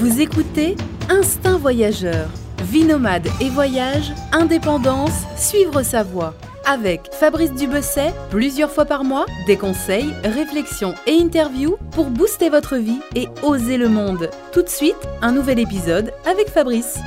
Vous écoutez Instinct Voyageur. Vie nomade et voyage, indépendance, suivre sa voie. Avec Fabrice Dubesset, plusieurs fois par mois, des conseils, réflexions et interviews pour booster votre vie et oser le monde. Tout de suite, un nouvel épisode avec Fabrice.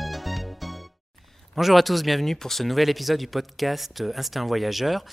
Bonjour à tous, bienvenue pour ce nouvel épisode du podcast Instinct Voyageur.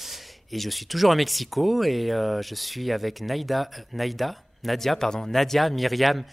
Et je suis toujours à Mexico et euh, je suis avec euh, pardon, Nadia, Myriam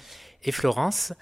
et Florence,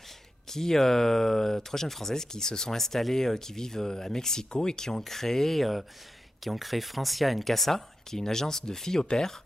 qui, euh, trois jeunes françaises qui se sont installées, euh, qui vivent euh, à Mexico et qui ont créé, qui ont créé Francia Casa, qui est une agence de filles au père.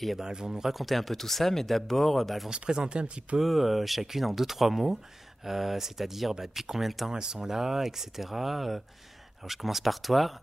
Et eh ben, elles vont nous raconter un peu tout ça, mais d'abord, euh, bah, elles vont se présenter un petit peu chacune en deux, trois mots, c'est-à-dire bah, depuis combien de temps elles sont là, etc. Alors je commence par toi.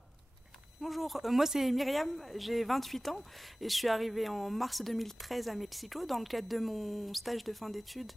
Bonjour, euh, moi c'est Myriam, j'ai 28 ans et je suis arrivée en mars 2013 à Mexico dans le cadre de mon stage de fin d'études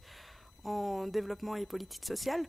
en développement et politique sociale.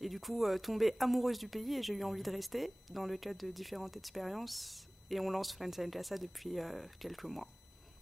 Et du coup, euh, tombée amoureuse du pays et j'ai eu envie de rester dans le cadre de différentes expériences. Et on lance Friends en Casa depuis euh, quelques mois.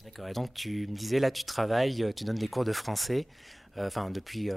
D'accord. Et donc tu me disais là, tu travailles, tu donnes des cours de français. Enfin, depuis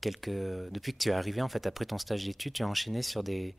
quelques, depuis que tu es arrivé en fait après ton stage d'études, tu as enchaîné sur des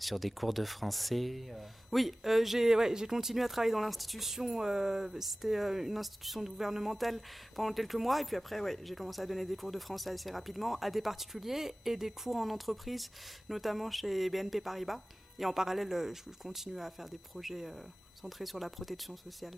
sur des cours de français. euh. Oui, euh, j'ai ouais, continué à travailler dans l'institution. euh, C'était euh, une institution gouvernementale pendant quelques mois. Et puis après, ouais, j'ai commencé à donner des cours de français assez rapidement à des particuliers et des cours en entreprise, notamment chez BNP Paribas. Et en parallèle, je continue à faire des projets euh, centrés sur la protection sociale.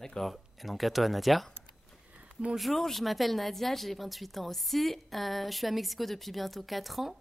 D'accord. Et donc à toi, Nadia? Bonjour, je m'appelle Nadia, j'ai 28 ans aussi. Euh, je suis à Mexico depuis bientôt 4 ans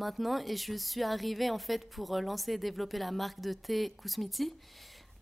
maintenant et je suis arrivée en fait pour euh, lancer et développer la marque de thé Kousmiti.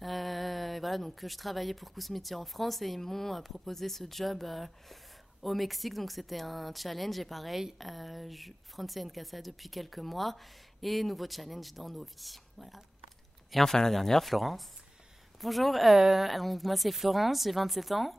Euh, voilà, donc je travaillais pour Kousmiti en France et ils m'ont euh, proposé ce job euh, au Mexique, donc c'était un challenge et pareil, euh, je, Francia Casa depuis quelques mois et nouveau challenge dans nos vies. Voilà. Et enfin la dernière, Florence. Bonjour, euh, donc moi c'est Florence, j'ai 27 ans.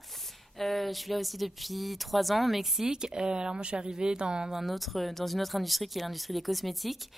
Euh, je suis là aussi depuis 3 ans au Mexique. Euh, alors moi je suis arrivée dans, un autre, dans une autre industrie qui est l'industrie des cosmétiques.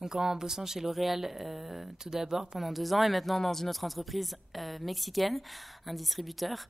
Donc en bossant chez L'Oréal euh, tout d'abord pendant deux ans et maintenant dans une autre entreprise mexicaine, un distributeur.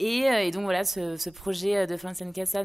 Et, donc voilà, ce, projet de Francia Casa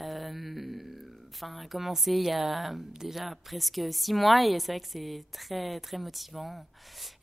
euh, enfin, a commencé il y a déjà presque six mois et c'est vrai que c'est très très motivant.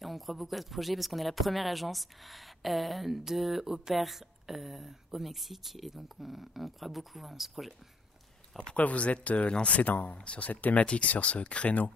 Et on croit beaucoup à ce projet parce qu'on est la première agence euh, de au au Mexique et donc on, on croit beaucoup en ce projet. Alors pourquoi vous êtes euh, lancé dans sur cette thématique, sur ce créneau?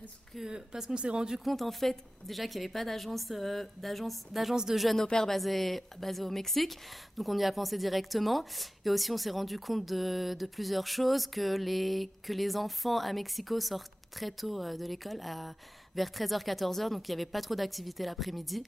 Parce que parce qu'on s'est rendu compte en fait déjà qu'il n'y avait pas d'agence euh, d'agence d'agence de jeunes au pair basée basée au Mexique, donc on y a pensé directement. Et aussi on s'est rendu compte de, de plusieurs choses que les que les enfants à Mexico sortent très tôt euh, de l'école à vers 13h 14h, donc il n'y avait pas trop d'activité l'après-midi.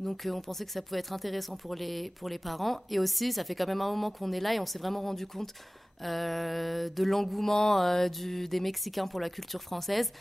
Donc euh, on pensait que ça pouvait être intéressant pour les pour les parents et aussi ça fait quand même un moment qu'on est là et on s'est vraiment rendu compte euh, de l'engouement euh, des Mexicains pour la culture française.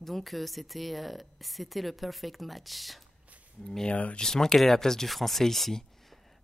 Donc c'était c'était le perfect match. Mais justement, quelle est la place du français ici?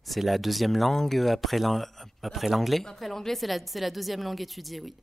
C'est la deuxième langue après l'an- après l'anglais? Après l'anglais, c'est la, la deuxième langue étudiée, oui.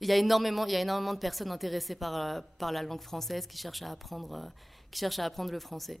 Il y a énormément, il y a énormément de personnes intéressées par, par la langue française qui cherchent à apprendre, qui cherchent à apprendre le français.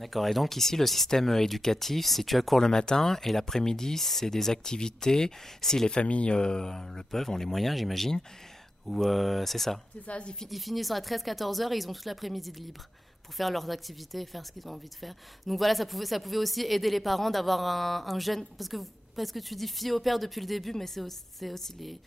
D'accord. Et donc ici, le système euh, éducatif, c'est tu as cours le matin et l'après-midi, c'est des activités, si les familles euh, le peuvent, ont les moyens, j'imagine, ou euh, c'est ça? C'est ça, ils, fi- ils finissent à 13-14 heures et ils ont toute l'après-midi de libre pour faire leurs activités, faire ce qu'ils ont envie de faire. Donc voilà, ça pouvait, aussi aider les parents d'avoir un, un jeune... Parce que, parce que tu dis fille au père depuis le début, mais c'est aussi, les...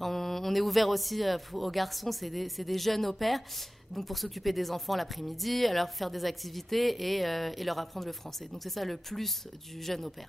Enfin, on, est ouvert aussi aux garçons, c'est des jeunes au père. Donc pour s'occuper des enfants l'après-midi, leur faire des activités et, euh, et leur apprendre le français. Donc c'est ça le plus du jeune au père.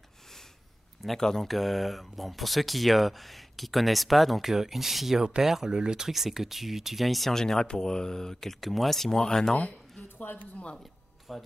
D'accord. Donc euh, bon, pour ceux qui euh, qui connaissent pas, donc euh, une fille au père, le, le truc c'est que tu, tu viens ici en général pour euh, quelques mois, six mois, un an? De 3 à 12 mois, oui.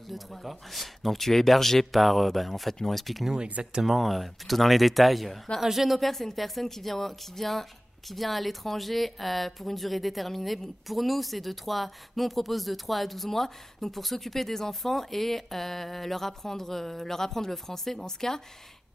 De trois à d'accord. Donc tu es hébergé par, euh, bah, en fait, nous explique-nous exactement, euh, plutôt dans les détails. euh. Ben, un jeune au pair, c'est une personne qui vient, qui vient, qui vient à l'étranger euh, pour une durée déterminée. Bon, pour nous, c'est de 3, nous on propose de 3 à 12 mois, donc pour s'occuper des enfants et euh, leur, apprendre, euh, leur apprendre le français dans ce cas,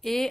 et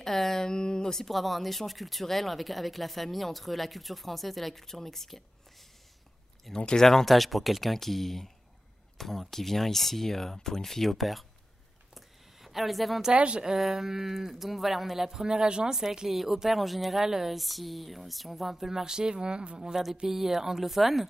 aussi pour avoir un échange culturel avec, avec la famille entre la culture française et la culture mexicaine. Et donc les avantages pour quelqu'un qui, qui vient ici pour une fille au père? Alors les avantages, euh, donc voilà, on est la première agence. C'est vrai que les au en général, si, si on voit un peu le marché, vont, vers des pays anglophones.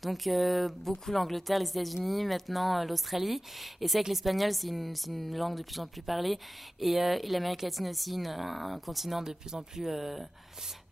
Donc beaucoup l'Angleterre, les États-Unis, maintenant l'Australie. Et c'est vrai que l'espagnol, c'est une, langue de plus en plus parlée. Et, l'Amérique latine aussi, un continent de plus en plus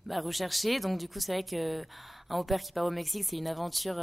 bah, recherché. Donc du coup, c'est vrai que un au qui part au Mexique, c'est une aventure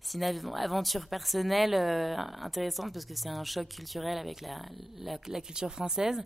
c'est une aventure personnelle euh, intéressante parce que c'est un choc culturel avec la, la, culture française.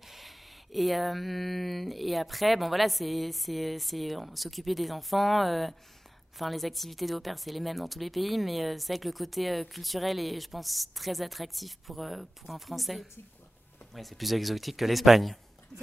Et, euh, et, après, bon voilà, c'est s'occuper des enfants. Euh, enfin, les activités de c'est les mêmes dans tous les pays, mais c'est vrai que le côté culturel est, je pense, très attractif pour, pour un Français. Oui, c'est plus exotique que l'Espagne.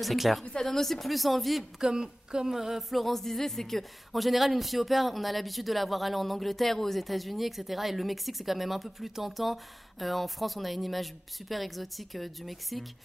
C'est clair. Ça donne aussi plus envie, comme, comme euh, Florence disait, c'est que en général, une fille au père, on a l'habitude de la voir aller en Angleterre ou aux États-Unis, etc. Et le Mexique, c'est quand même un peu plus tentant. Euh, en France, on a une image super exotique euh, du Mexique.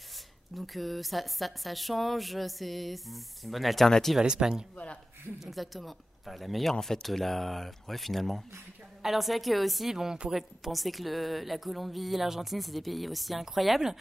Mm. Donc ça, ça, ça, change. Mm. C'est une bonne alternative à l'Espagne. Voilà, exactement. la meilleure, en fait, la... ouais, finalement. Alors c'est vrai que aussi, bon, on pourrait penser que le, la Colombie, l'Argentine, c'est des pays aussi incroyables.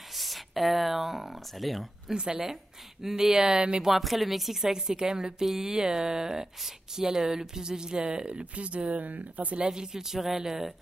Euh, ça l'est, hein. Ça l'est. Mais, euh, mais bon, après le Mexique, c'est vrai que c'est quand même le pays euh, qui a le, plus de villes, le plus de, enfin c'est la ville culturelle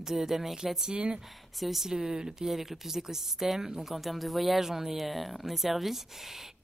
d'Amérique latine. C'est aussi le, pays avec le plus d'écosystèmes. Donc en termes de voyage, on est, on est servi.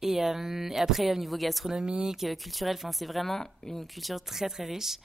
Et, et, après, au niveau gastronomique, culturel, enfin c'est vraiment une culture très très riche.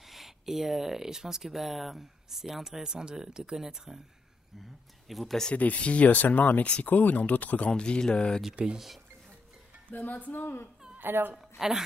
Euh, et, je pense que bah, c'est intéressant de, connaître. Et vous placez des filles euh, seulement à Mexico ou dans d'autres grandes villes euh, du pays? Bah Maintenant. Alors, alors,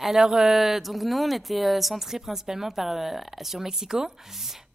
alors donc nous, on était centrés principalement par, sur Mexico,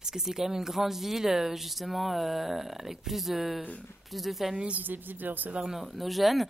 parce que c'est quand même une grande ville, justement, avec plus de, plus de familles susceptibles de recevoir nos, nos jeunes.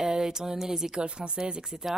Euh, étant donné les écoles françaises, etc.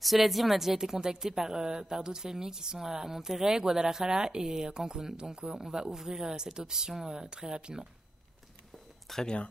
Cela dit, on a déjà été contacté par, euh, par d'autres familles qui sont à Monterrey, Guadalajara et euh, Cancun. Donc on va ouvrir cette option très rapidement. Très bien.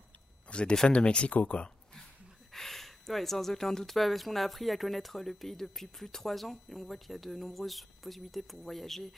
Vous êtes des fans de Mexico, quoi Oui, sans aucun doute. Parce qu'on a appris à connaître le pays depuis plus de trois ans. Et on voit qu'il y a de nombreuses possibilités pour voyager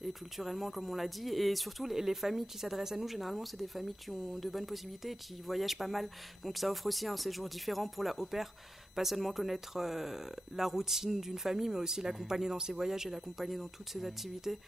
et culturellement, comme on l'a dit. Et surtout, les, familles qui s'adressent à nous, généralement, c'est des familles qui ont de bonnes possibilités et qui voyagent pas mal. Donc ça offre aussi un séjour différent pour la au pair. Pas seulement connaître euh, la routine d'une famille, mais aussi l'accompagner dans ses voyages et l'accompagner dans toutes ses activités.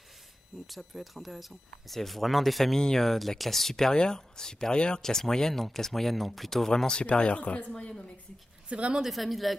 Donc ça peut être intéressant. C'est vraiment des familles euh, de la classe supérieure Supérieure Classe moyenne Non, classe moyenne, non. Plutôt vraiment supérieure, quoi. Classe moyenne au Mexique. C'est vraiment des familles de la...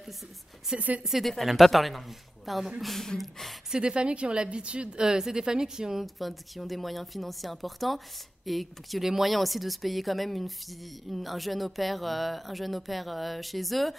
C'est, des Elle n'aime pas parler dans le micro. Pardon. c'est des familles qui ont l'habitude, euh, c'est des familles qui ont, qui ont des moyens financiers importants et qui ont les moyens aussi de se payer quand même une fille, un jeune au pair, euh, un jeune au euh, chez eux.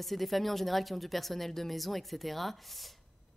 c'est des familles en général qui ont du personnel de maison, etc.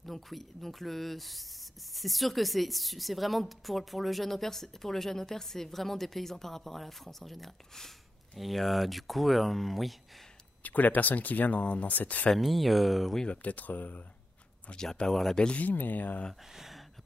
Donc oui, donc le, c'est sûr que c'est, c'est vraiment pour, pour le jeune au pair, pour le jeune au pair, c'est vraiment des paysans par rapport à la France en général. Et du coup, oui. Du coup, la personne qui vient dans, dans cette famille, oui, va peut-être je dirais pas avoir la belle vie, mais euh,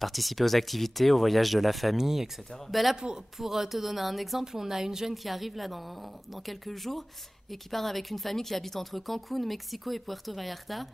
participer aux activités, aux voyages de la famille, etc. Ben là, pour, pour euh, te donner un exemple, on a une jeune qui arrive là dans, dans, quelques jours et qui part avec une famille qui habite entre Cancun, Mexico et Puerto Vallarta.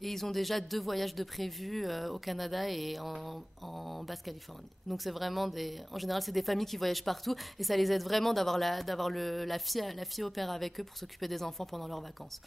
Et ils ont déjà deux voyages de prévus euh, au Canada et en, en Basse-Californie. Donc c'est vraiment des... En général, c'est des familles qui voyagent partout et ça les aide vraiment d'avoir la, d'avoir le, la, fille, la fille au père avec eux pour s'occuper des enfants pendant leurs vacances.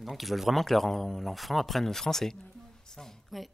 Donc ils veulent vraiment que leur l'enfant apprenne le français. Oui.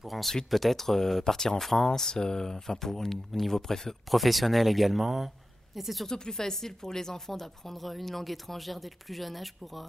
Pour ensuite peut-être euh, partir en France, euh, enfin pour au niveau professionnel également. Et c'est surtout plus facile pour les enfants d'apprendre une langue étrangère dès le plus jeune âge pour, euh,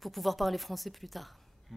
pour pouvoir parler français plus tard. Mmh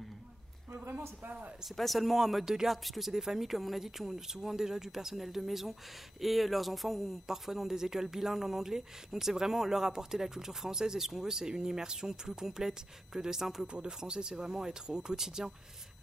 vraiment, c'est pas, c'est pas seulement un mode de garde, puisque c'est des familles, comme on a dit, qui ont souvent déjà du personnel de maison et leurs enfants vont parfois dans des écoles bilingues en anglais. Donc c'est vraiment leur apporter la culture française et ce qu'on veut, c'est une immersion plus complète que de simples cours de français. C'est vraiment être au quotidien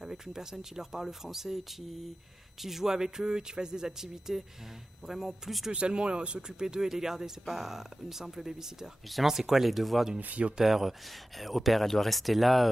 avec une personne qui leur parle français et qui, qui jouent avec eux, qui fassent des activités. Vraiment plus que seulement euh, s'occuper d'eux et les garder. C'est pas une simple babysitter. Justement, c'est quoi les devoirs d'une fille au père euh, Au père, elle doit rester là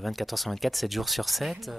24 euh, heures sur 24, 7 jours sur 7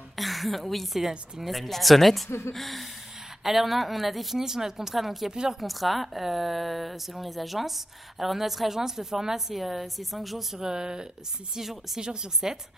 Oui, c'est une esclave. Une petite sonnette? Alors non, on a défini sur notre contrat, donc il y a plusieurs contrats euh, selon les agences. Alors notre agence, le format c'est euh, 5 jours sur euh, 6 jours, 6 jours sur 7.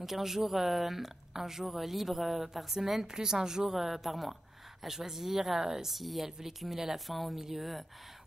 Donc un jour, euh, un jour libre par semaine plus un jour par mois. À choisir si elle veut les cumuler à la fin, au milieu,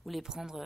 ou les prendre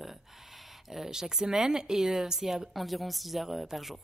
chaque semaine et c'est environ 6 heures par jour.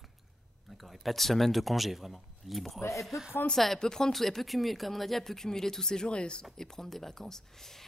D'accord. Et pas de semaine de congé, vraiment? Libre. Bah, elle peut prendre ça, elle peut prendre tout, elle peut cumuler, comme on a dit, elle peut cumuler tous ces jours et, prendre des vacances.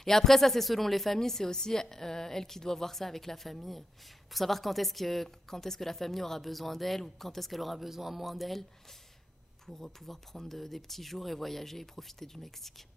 Et après ça, c'est selon les familles, c'est aussi elle qui doit voir ça avec la famille pour savoir quand est-ce que quand est-ce que la famille aura besoin d'elle ou quand est-ce qu'elle aura besoin moins d'elle pour pouvoir prendre des petits jours et voyager et profiter du Mexique.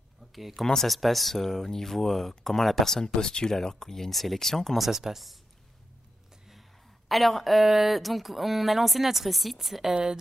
Comment ça se passe euh, au niveau euh, comment la personne postule alors qu'il y a une sélection? Comment ça se passe? Alors, euh, donc, on a lancé notre site euh.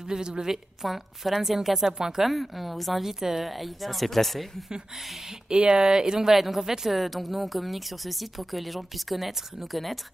On vous invite euh, à y faire. Ça, c'est placé. et, euh, et, donc voilà. Donc en fait, donc nous on communique sur ce site pour que les gens puissent connaître, nous connaître,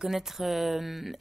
connaître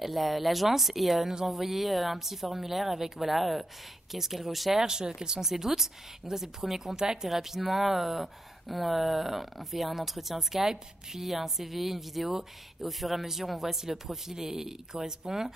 l'agence et nous envoyer un petit formulaire avec voilà qu'est-ce qu'elle recherche, quels sont ses doutes. Donc ça c'est le premier contact et rapidement euh, on, fait un entretien Skype, puis un CV, une vidéo, et au fur et à mesure, on voit si le profil est, correspond.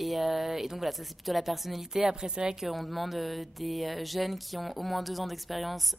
Euh, et, donc voilà, ça c'est plutôt la personnalité. Après, c'est vrai qu'on demande euh, des jeunes qui ont au moins deux ans d'expérience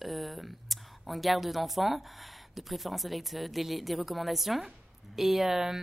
en garde d'enfants, de préférence avec des, recommandations. Et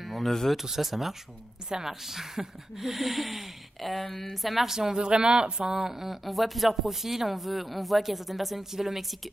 Mon neveu, tout ça, ça marche Ça marche. ça marche et on veut vraiment. Enfin, on, on, voit plusieurs profils. On veut, on voit qu'il y a certaines personnes qui veulent au Mexique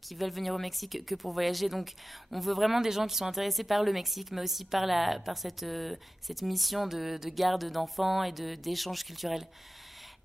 qui veulent venir au Mexique que pour voyager. Donc, on veut vraiment des gens qui sont intéressés par le Mexique, mais aussi par, la, par cette, euh, cette mission de, garde d'enfants et d'échange culturel,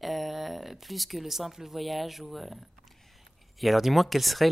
euh, plus que le simple voyage. Euh. Et alors, dis-moi, quel serait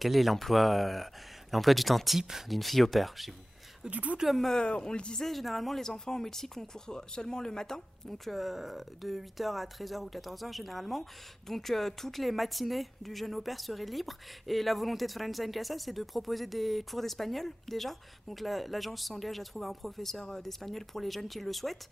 quel est l'emploi l'emploi du temps type d'une fille au père chez vous? Du coup, comme euh, on le disait, généralement les enfants au Mexique ont cours seulement le matin, donc euh, de 8h à 13h ou 14h généralement. Donc euh, toutes les matinées du jeune au père seraient libres. Et la volonté de Francia en Casa, c'est de proposer des cours d'espagnol déjà. Donc l'agence s'engage à trouver un professeur d'espagnol pour les jeunes qui le souhaitent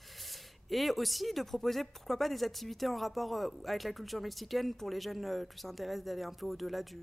et aussi de proposer pourquoi pas des activités en rapport euh, avec la culture mexicaine pour les jeunes euh, qui s'intéressent d'aller un peu au-delà de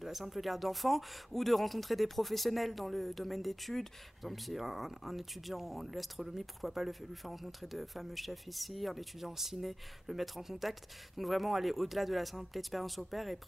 la simple garde d'enfants ou de rencontrer des professionnels dans le domaine d'études. Par exemple, si un, étudiant en astronomie, pourquoi pas le, lui faire rencontrer de fameux chefs ici, un étudiant en ciné, le mettre en contact. Donc vraiment aller au-delà de la simple expérience au père et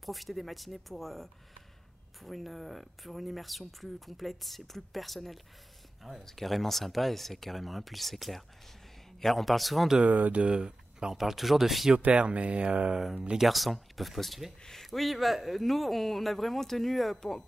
profiter des matinées pour, euh, pour, une, pour une immersion plus complète et plus personnelle. Ah c'est carrément sympa et c'est carrément un plus, c'est clair on parle souvent de, bah, on parle toujours de filles au père, mais euh, les garçons, ils peuvent postuler Oui, bah, nous, on a vraiment tenu euh, pour,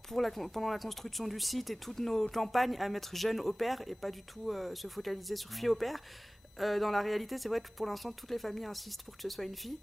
pendant la construction du site et toutes nos campagnes à mettre jeunes au père et pas du tout euh, se focaliser sur filles au père. dans la réalité, c'est vrai que pour l'instant, toutes les familles insistent pour que ce soit une fille.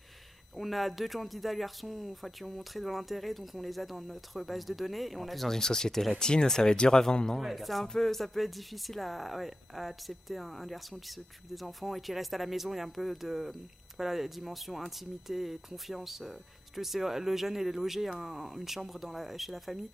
On a deux candidats garçons enfin, qui ont montré de l'intérêt, donc on les a dans notre base de données. Et on plus, dans une société latine, ça va être dur à vendre, non c'est un peu, Ça peut être difficile à, accepter un, garçon qui s'occupe des enfants et qui reste à la maison. Il y a un peu de voilà, dimension intimité et confiance. Euh, parce que le jeune est logé à une chambre dans la, chez la famille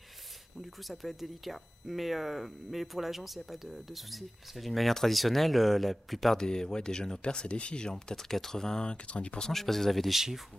du coup, ça peut être délicat. Mais, euh, mais pour l'agence, il n'y a pas de, de souci. d'une manière traditionnelle, euh, la plupart des, ouais, des jeunes au pair, c'est des filles, genre peut-être 80, 90%. Je ne sais pas si vous avez des chiffres.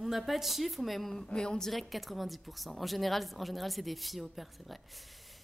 On n'a pas de chiffres, mais, mais on dirait que 90%. En général, en général c'est des filles au pair, c'est vrai.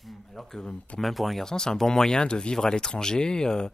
Hmm, alors que pour, même pour un garçon, c'est un bon moyen de vivre à l'étranger, euh,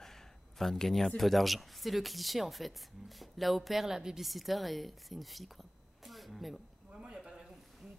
enfin de gagner un peu d'argent. C'est le cliché en fait. La au pair, la babysitter, c'est une fille quoi. Mais bon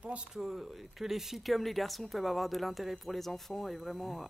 pense que, que, les filles comme les garçons peuvent avoir de l'intérêt pour les enfants et vraiment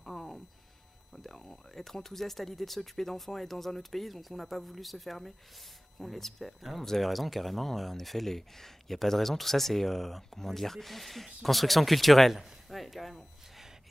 être enthousiaste à l'idée de s'occuper d'enfants et dans un autre pays. Donc on n'a pas voulu se fermer. On l'espère. Ah, vous avez raison, carrément. Euh, en effet, il n'y a pas de raison. Tout ça, c'est, euh, comment dire, construction culturelle. Oui, carrément.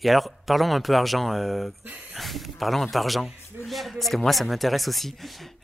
Et alors, parlons un peu argent. Euh, parlons un peu argent. Parce que moi, ça m'intéresse aussi.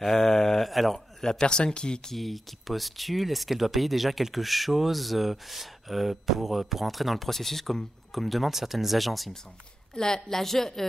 Euh, alors, la personne qui, qui, postule, est-ce qu'elle doit payer déjà quelque chose euh, pour, pour entrer dans le processus, comme, comme demandent certaines agences, il me semble La, la,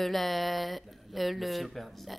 la,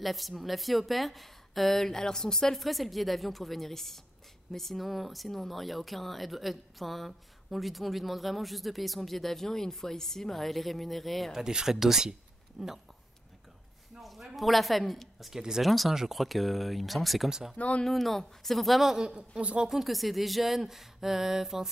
la, fille, au père, alors son seul frais, c'est le billet d'avion pour venir ici. Mais sinon, sinon non, il n'y a aucun. Enfin on lui, lui demande vraiment juste de payer son billet d'avion et une fois ici, bah, elle est rémunérée. Pas des frais de dossier Non. Pour la famille. Parce qu'il y a des agences, hein, je crois qu'il me semble que c'est comme ça. Non, nous, non. C'est vraiment, on, se rend compte que c'est des jeunes. Euh, enfin,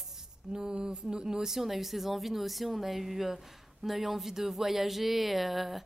nous, nous, aussi, on a eu ces envies. Nous aussi, on a eu, euh, on a eu envie de voyager. Euh,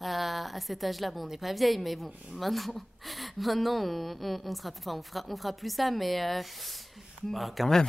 à, cet âge-là, bon, on n'est pas vieille, mais bon, maintenant, maintenant, on, on, sera, enfin, on fera, on fera plus ça, mais. Bah, quand même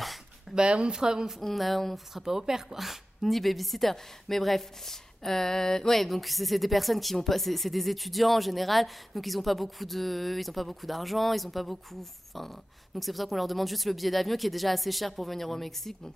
bah, on ne fera, on, on, on sera pas au père, quoi, ni babysitter. Mais bref. Euh, ouais, donc c'est des personnes qui ont pas, c'est des étudiants en général, donc ils n'ont pas beaucoup de, ils ont pas beaucoup d'argent, ils ont pas beaucoup, enfin, donc c'est pour ça qu'on leur demande juste le billet d'avion qui est déjà assez cher pour venir au Mexique. Donc.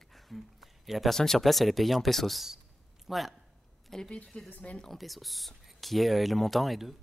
Et la personne sur place, elle est payée en pesos. Voilà, elle est payée toutes les deux semaines en pesos. Qui est euh, le montant est de?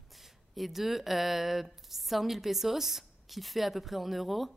Et de euh, 5000 pesos, qui fait à peu près en euros.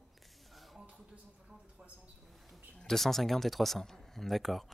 Entre 250 et 300 sur le 250 et 300. D'accord.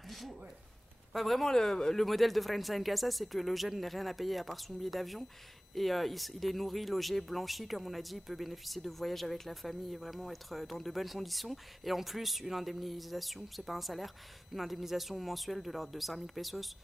Vraiment, le, le modèle de en Casa, c'est que le jeune n'a rien à payer à part son billet d'avion. Et euh, il, est nourri, logé, blanchi, comme on a dit. Il peut bénéficier de voyages avec la famille et vraiment être euh, dans de bonnes conditions. Et en plus, une indemnisation, c'est pas un salaire, une indemnisation mensuelle de l'ordre de 5000 pesos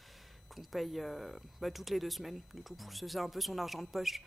qu'on paye euh, bah, toutes les deux semaines. Du coup, c'est un peu son argent de poche.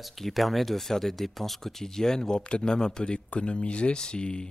Ce qui lui permet de faire des dépenses quotidiennes, voire peut-être même un peu d'économiser si.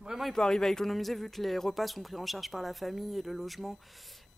Vraiment, il peut arriver à économiser vu que les repas sont pris en charge par la famille et le logement.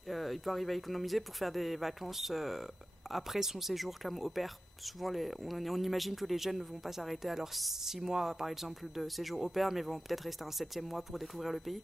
Euh, il peut arriver à économiser pour faire des vacances euh, après son séjour comme au pair. Souvent, les, on, on imagine que les jeunes ne vont pas s'arrêter à leurs six mois, par exemple, de séjour au pair, mais vont peut-être rester un septième mois pour découvrir le pays. Et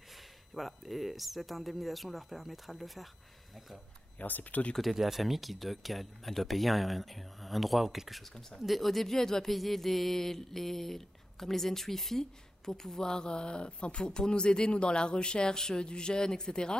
voilà. Et cette indemnisation leur permettra de le faire. D'accord. Et alors c'est plutôt du côté de la famille qui, de- qui a- elle doit payer un, un- un droit ou quelque chose comme ça. Au début, elle doit payer les, les, comme les entry fees pour pouvoir, euh, enfin pour, pour nous aider nous dans la recherche du jeune, etc.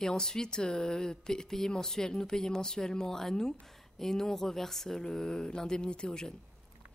Et ensuite euh, pa- payer mensuel, nous payer mensuellement à nous, et nous on reverse le- l'indemnité aux jeunes.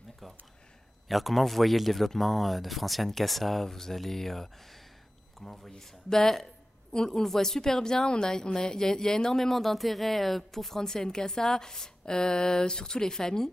D'accord. Alors comment vous voyez le développement euh, de Franciane Cassa? Vous allez euh, comment vous voyez ça? Bah, on, on le voit super bien. On a, on a, il y, a, il y a énormément d'intérêt pour Francia Casa, euh, surtout les familles.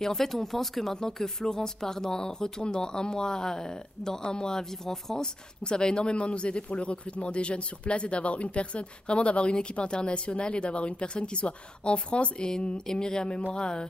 Et en fait, on pense que maintenant que Florence part retourne dans un mois, euh, dans un mois vivre en France, donc ça va énormément nous aider pour le recrutement des jeunes sur place et d'avoir une personne, vraiment d'avoir une équipe internationale et d'avoir une personne qui soit en France et, et Myriam et moi euh,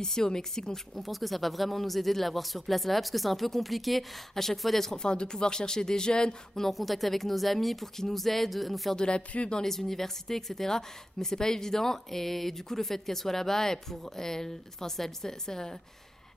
ici au Mexique. Donc on pense que ça va vraiment nous aider de l'avoir sur place là-bas parce que c'est un peu compliqué à chaque fois d'être, enfin, de pouvoir chercher des jeunes. On est en contact avec nos amis pour qu'ils nous aident, à nous faire de la pub dans les universités, etc. Mais c'est pas évident. Et, et du coup, le fait qu'elle soit là-bas, elle, pour, elle, enfin, ça, ça- ça-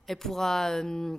elle pourra, euh,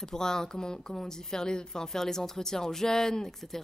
elle pourra, hein, comment, comment on dit, faire les, enfin, faire les entretiens aux jeunes, etc.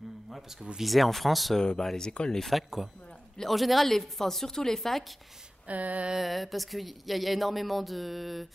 Hmm, ouais, Parce que vous visez en France euh, bah, les écoles, les facs, quoi. Voilà. En général, les, enfin, surtout les facs, euh, parce qu'il y, a- énormément de,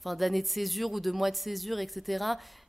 enfin, d'années de césure ou de mois de césure, etc.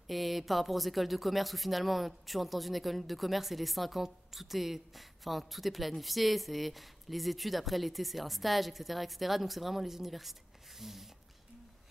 Et par rapport aux écoles de commerce, où finalement tu rentres dans une école de commerce et les 5 ans, tout est, enfin, tout est planifié. C'est les études, après l'été, c'est un stage, etc., etc. Donc c'est vraiment les universités.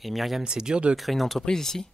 Et Myriam, c'est dur de créer une entreprise ici?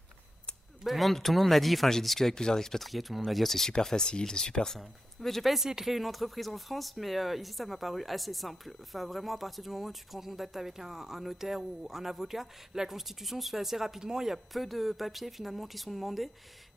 Tout, le monde, tout le monde m'a dit, enfin j'ai discuté avec plusieurs expatriés, tout le monde m'a dit oh, c'est super facile, c'est super simple. Mais j'ai pas essayé de créer une entreprise en France, mais euh, ici ça m'a paru assez simple. Enfin, vraiment, à partir du moment où tu prends contact avec un, notaire ou un avocat, la constitution se fait assez rapidement. Il y a peu de papiers finalement qui sont demandés.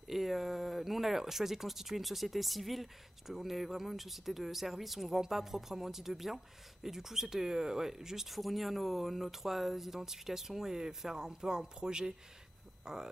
Et euh, nous, on a choisi de constituer une société civile, parce qu'on est vraiment une société de service, on ne vend pas proprement dit de biens. Et du coup, c'était euh, juste fournir nos, trois identifications et faire un peu un projet,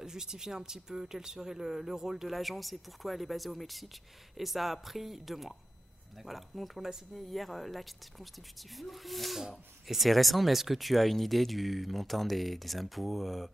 justifier un petit peu quel serait le, le rôle de l'agence et pourquoi elle est basée au Mexique. Et ça a pris deux mois. Voilà. Donc on a signé hier euh, l'acte constitutif. Et c'est récent, mais est-ce que tu as une idée du montant des, des impôts, euh,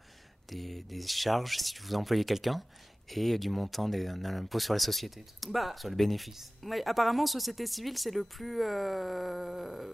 des, des charges si vous employez quelqu'un et du montant des- d'un impôt sur la société, Bah, sur le bénéfice? ouais, apparemment, société civile, c'est le plus, euh,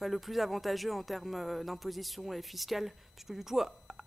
le plus avantageux en termes d'imposition et fiscale. Puisque du coup,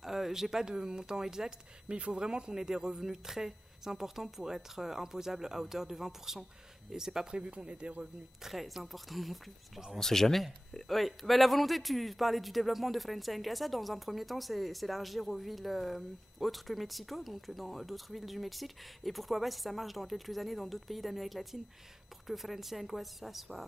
euh, j'ai pas de montant exact, mais il faut vraiment qu'on ait des revenus très importants pour être euh, imposable à hauteur de 20%. Et c'est pas prévu qu'on ait des revenus très importants non plus. Bah, On ne sait jamais. Oui, bah, la volonté, tu parlais du développement de Francia en Casa, dans un premier temps, c'est c'est élargir aux villes euh, autres que Mexico, donc dans d'autres villes du Mexique, et pourquoi pas, si ça marche dans quelques années, dans d'autres pays d'Amérique latine, pour que Francia en Casa soit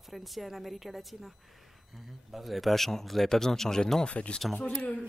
Francia en Amérique latine. Bah, vous n'avez pas, pas besoin de changer de nom, en fait, justement. Changer le-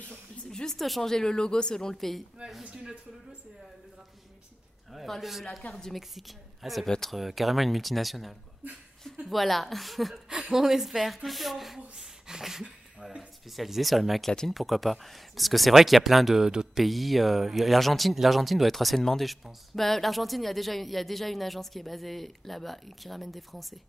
juste changer le logo selon le pays, Ouais, parce que notre logo, c'est euh, le drapeau du Mexique. enfin le- la carte du Mexique. Ah, ça peut être euh, carrément une multinationale. quoi. Voilà, on espère. Côté en bourse. Voilà, spécialisé sur l'Amérique latine, pourquoi pas Parce que c'est vrai qu'il y a plein d'autres pays. euh, L'Argentine, l'Argentine doit être assez demandée, je pense. Bah, L'Argentine, il y, a déjà, il y a déjà une agence qui est basée là-bas et qui ramène des Français.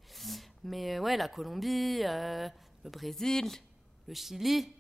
Mais ouais, la Colombie, euh, le Brésil, le Chili,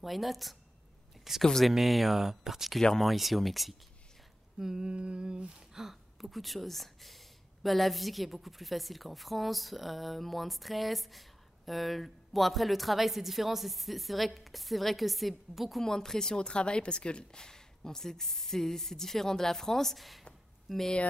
why not? Qu'est-ce que vous aimez euh, particulièrement ici au Mexique? Hmm, Beaucoup de choses. Bah, la vie qui est beaucoup plus facile qu'en France, euh, moins de stress. Euh, bon, après, le travail, c'est différent. C'est- vrai, que- c'est vrai que c'est beaucoup moins de pression au travail parce que bon, c'est- différent de la France. Mais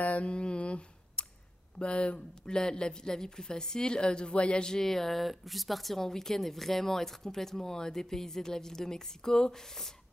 bah, la, la vie, la vie plus facile, euh, de voyager, euh, juste partir en week-end et vraiment être complètement euh, dépaysé de la ville de Mexico.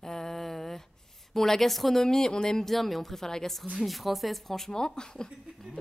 Euh, bon, la gastronomie, on aime bien, mais on préfère la gastronomie française, franchement.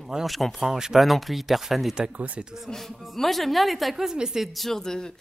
Ouais, je comprends. Je suis pas non plus hyper fan des tacos et tout ça. Moi, j'aime bien les tacos, mais c'est dur de.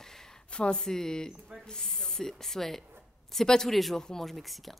Enfin, c'est. C'est c'est- ouais. C'est pas tous les jours qu'on mange mexicain.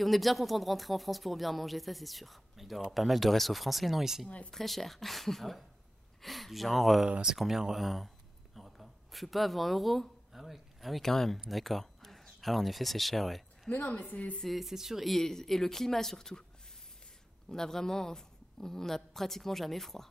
Et on est bien content de rentrer en France pour bien manger, ça c'est sûr. Il doit y avoir pas mal de restos français, non, ici? Ouais, c'est très cher. Du genre, euh, c'est combien un, un repas? Je sais pas, 20 euros. ah, ouais. ah oui, quand même, d'accord. Ah, en effet, c'est cher, ouais. Mais non, mais c'est- sûr. Et, et le climat surtout. On a vraiment. On a pratiquement jamais froid.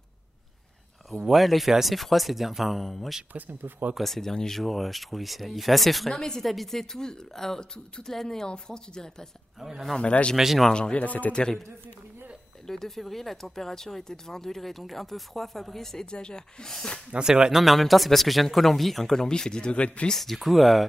Ouais, là, il fait assez froid ces derniers... Enfin, moi, j'ai presque un peu froid, quoi, ces derniers jours, euh, je trouve. ici. Il fait assez frais. Non, mais si t'habitais tout, euh, tout- toute l'année en France, tu dirais pas ça. Ah ouais, non, non, mais là, j'imagine, ouais, en janvier, là, c'était terrible. Le 2, février, le 2 février, la température était de 20 degrés, donc un peu froid, Fabrice exagère. Non, c'est vrai. Non, mais en même temps, c'est parce que je viens de Colombie. En Colombie, il fait 10 degrés de plus. Du coup, euh,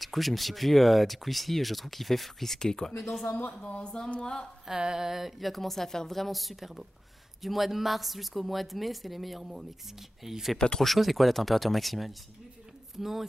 du coup je me suis plus... euh, du coup, ici, je trouve qu'il fait frisquer, quoi. Mais dans un mois, dans un mois euh, il va commencer à faire vraiment super beau. Du mois de mars jusqu'au mois de mai, c'est les meilleurs mois au Mexique. Et il fait pas trop chaud, c'est quoi la température maximale ici? Non,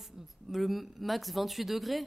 le max 28 degrés.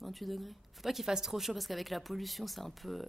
28 degrés. Faut pas qu'il fasse trop chaud parce qu'avec la pollution, c'est un peu euh,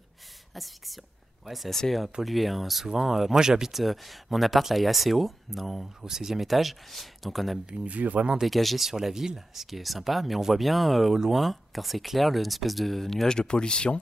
asphyxiant. Ouais, c'est assez euh, pollué. hein. Souvent, euh, moi, j'habite. euh, mon appart là est assez haut, dans, au 16e étage. Donc, on a une vue vraiment dégagée sur la ville, ce qui est sympa. Mais on voit bien au loin, quand c'est clair, une espèce de nuage de pollution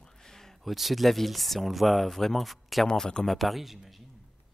au-dessus de la ville. On le voit vraiment clairement, enfin, comme à Paris, j'imagine.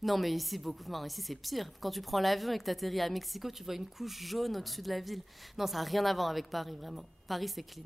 Non, mais ici, beaucoup, non, ici c'est pire. Quand tu prends l'avion et que tu atterris à Mexico, tu vois une couche jaune au-dessus de la ville. Non, ça n'a rien à voir avec Paris, vraiment. Paris, c'est clean.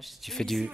Si tu Mais fais ici, du. ouais,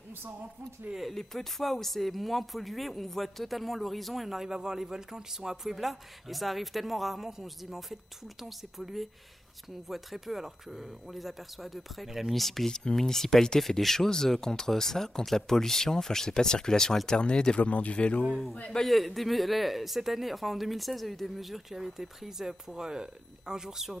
on, on s'en rend compte les, les peu de fois où c'est moins pollué, on voit totalement l'horizon et on arrive à voir les volcans qui sont à Puebla. Et ça arrive tellement rarement qu'on se dit, mais en fait, tout le temps c'est pollué. Parce qu'on voit très peu alors qu'on les aperçoit de près. Mais la municipali- municipalité fait des choses euh, contre ça, contre la pollution? Enfin, je sais pas, circulation alternée, développement du vélo? ou- Bah, y a des cette année, enfin en 2016, il y a eu des mesures qui avaient été prises pour euh, un jour sur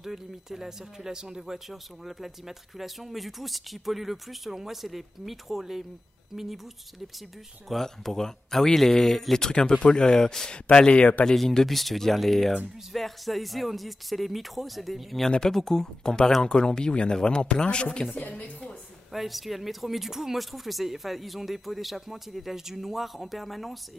deux limiter la circulation des voitures selon la plaque d'immatriculation. Mais du coup, ce qui pollue le plus, selon moi, c'est les mitros, les minibus, les petits bus. Pourquoi? Pourquoi? Ah oui, les, les trucs un peu pollu- euh, pas les euh, pas les lignes de bus, tu veux dire les. euh, petits bus verts. Ça, ici, on dit que c'est les mitros, c'est des. Mais il y en a pas beaucoup comparé en Colombie où il y en a vraiment plein. Ah, je trouve qu'il y en a. Ici, il y a le métro aussi. Ouais, parce qu'il y a le métro. Mais du coup, moi, je trouve que c'est. Enfin, ils ont des pots d'échappement, ils dégagent du noir en permanence. Et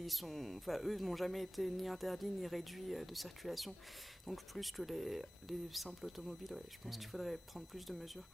ils sont. Enfin, eux n'ont jamais été ni interdits ni réduits de circulation. Donc, plus que les, les simples automobiles, ouais, je pense qu'il faudrait prendre plus de mesures.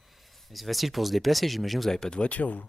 Mais C'est facile pour se déplacer. J'imagine vous avez pas de voiture vous.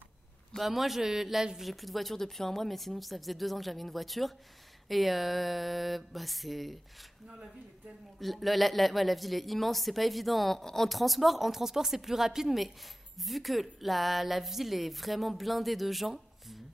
Bah moi, je, là, j'ai plus de voiture depuis un mois, mais sinon, ça faisait deux ans que j'avais une voiture. Et euh, bah c'est Non, la ville est tellement. la, la- la- ouais, la ville est immense. C'est pas évident en, en transport. En transport, c'est plus rapide, mais vu que la, la ville est vraiment blindée de gens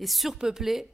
et surpeuplée,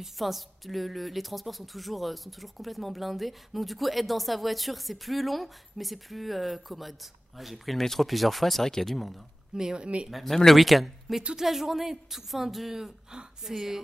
enfin, le- le- les transports sont toujours, euh, sont toujours complètement blindés. Donc du coup, être dans sa voiture, c'est plus long, mais c'est plus euh, commode. Ouais, J'ai pris le métro plusieurs fois. C'est vrai qu'il y a du monde. hein. Mais, mais, Même- Même le week-end. mais toute la journée, tout, fin de, c'est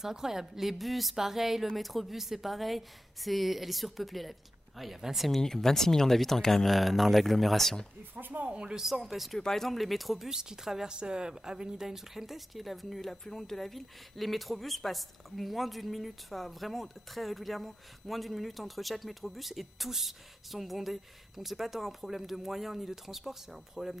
incroyable. Les bus, pareil, le métrobus, c'est pareil. C'est, elle est surpeuplée la ville. Ah, il y a 26, mi- 26 millions d'habitants quand même euh, dans l'agglomération. Franchement, on le sent parce que, par exemple, les métrobus qui traversent euh, Avenida Insurgentes, qui est l'avenue la plus longue de la ville, les métrobus passent moins d'une minute, enfin vraiment très régulièrement, moins d'une minute entre chaque métrobus et tous sont bondés. Donc c'est pas tant un problème de moyens ni de transport, c'est un problème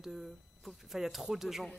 de. Enfin, il y a trop de gens,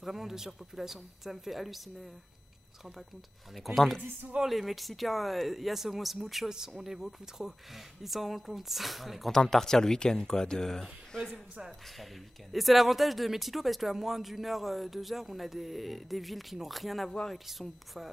vraiment de surpopulation. Ça me fait halluciner. On se rend pas compte. On est content. Ils de- disent souvent, les Mexicains, euh, ya somos muchos, on est beaucoup trop. Ils s'en rendent compte. On est content de partir le week-end quoi. De... Ouais, c'est pour ça. Et c'est l'avantage de Mexico parce qu'à moins d'une heure, euh, deux heures, on a des, des villes qui n'ont rien à voir et qui sont,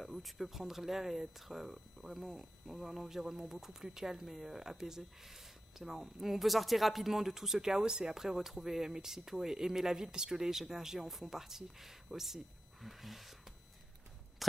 où tu peux prendre l'air et être euh, vraiment dans un environnement beaucoup plus calme et euh, apaisé. C'est marrant. On peut sortir rapidement de tout ce chaos et après retrouver Mexico et aimer la ville puisque les énergies en font partie aussi.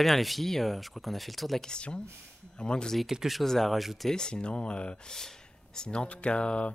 Très bien les filles, euh, je crois qu'on a fait le tour de la question. À moins que vous ayez quelque chose à rajouter, sinon, euh, sinon en tout cas,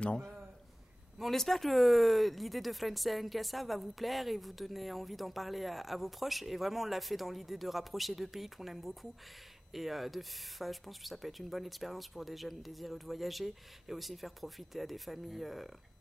non. On espère que l'idée de Francia Casa va vous plaire et vous donner envie d'en parler à, à vos proches. Et vraiment, on l'a fait dans l'idée de rapprocher deux pays qu'on aime beaucoup Et de, je pense que ça peut être une bonne expérience pour des jeunes désireux de voyager et aussi faire profiter à des familles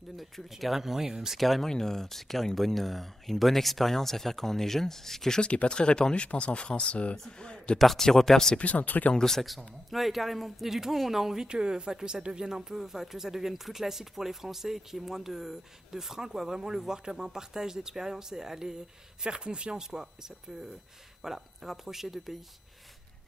de notre culture. Carrément, oui, c'est carrément une, c'est une bonne, une bonne expérience à faire quand on est jeune. C'est quelque chose qui n'est pas très répandu, je pense, en France, de partir au perse. C'est plus un truc anglo-saxon. Oui, carrément. Et du coup, on a envie que, que ça devienne un peu, que ça devienne plus classique pour les Français et qu'il y ait moins de, de freins, quoi. Vraiment le voir comme un partage d'expérience et aller faire confiance, quoi. Et ça peut, voilà, rapprocher de pays.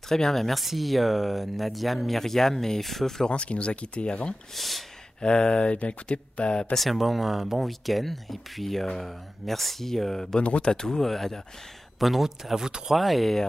Très bien, ben merci euh, Nadia, Myriam et Feu Florence qui nous a quittés avant. Euh, eh bien, écoutez, bah, passez un bon, un bon week-end et puis euh, merci, euh, bonne route à tous, bonne route à vous trois et,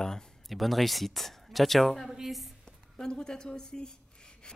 et bonne réussite. Ciao, ciao. Fabrice, bonne route à toi aussi.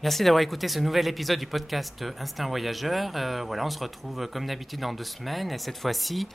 Merci d'avoir écouté ce nouvel épisode du podcast Instinct Voyageur. Euh, voilà, on se retrouve comme d'habitude dans deux semaines et cette fois-ci,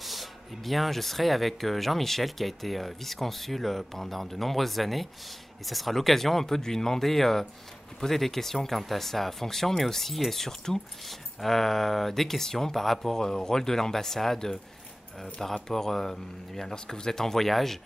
eh bien, je serai avec Jean-Michel qui a été vice-consul pendant de nombreuses années et ce sera l'occasion un peu de lui demander, euh, de poser des questions quant à sa fonction, mais aussi et surtout euh, des questions par rapport au rôle de l'ambassade, euh, par rapport, eh lorsque vous êtes en voyage,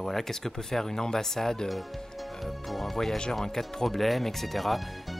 voilà, qu'est-ce que peut faire une ambassade pour un voyageur en cas de problème, etc.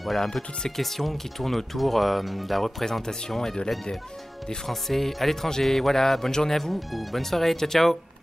Voilà, un peu toutes ces questions qui tournent autour de la représentation et de l'aide des, des Français à l'étranger. Voilà, bonne journée à vous ou bonne soirée, ciao ciao